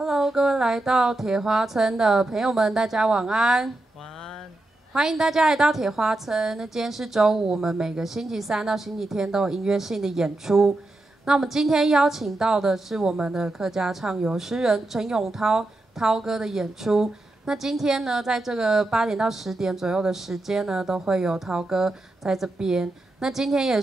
Hello，各位来到铁花村的朋友们，大家晚安。晚安。欢迎大家来到铁花村。那今天是周五，我们每个星期三到星期天都有音乐性的演出。那我们今天邀请到的是我们的客家唱游诗人陈永涛涛哥的演出。那今天呢，在这个八点到十点左右的时间呢，都会有涛哥在这边。那今天也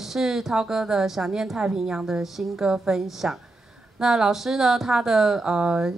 是涛哥的《想念太平洋》的新歌分享。那老师呢，他的呃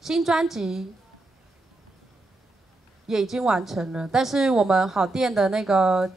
新专辑也已经完成了，但是我们好店的那个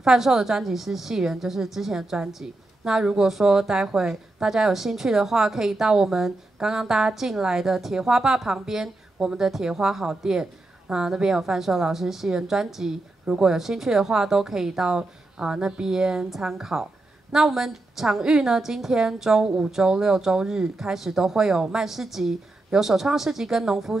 贩售的专辑是《戏人》，就是之前的专辑。那如果说待会大家有兴趣的话，可以到我们刚刚大家进来的铁花坝旁边。我们的铁花好店啊，那边有贩售老师戏人专辑，如果有兴趣的话，都可以到啊那边参考。那我们场域呢，今天周五、周六、周日开始都会有卖市集，有首创市集跟农夫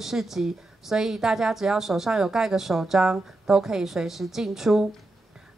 市集，所以大家只要手上有盖个手章，都可以随时进出。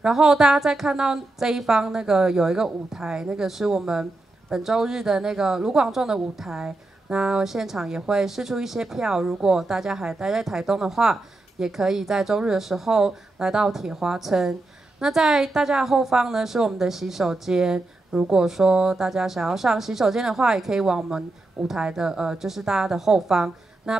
然后大家再看到这一方那个有一个舞台，那个是我们本周日的那个卢广仲的舞台。那现场也会试出一些票，如果大家还待在台东的话，也可以在周日的时候来到铁花村。那在大家的后方呢是我们的洗手间，如果说大家想要上洗手间的话，也可以往我们舞台的呃，就是大家的后方。那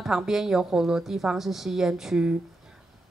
旁边有火炉的地方是吸烟区，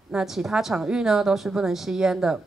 那其他场域呢都是不能吸烟的。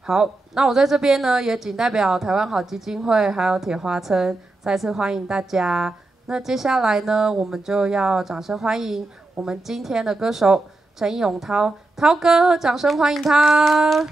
好，那我在这边呢也仅代表台湾好基金会还有铁花村，再次欢迎大家。那接下来呢，我们就要掌声欢迎我们今天的歌手陈永涛，涛哥，掌声欢迎他。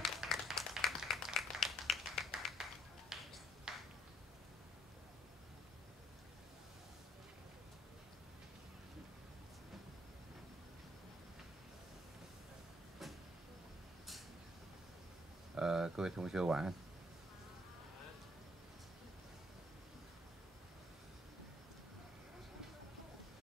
呃，各位同学晚安。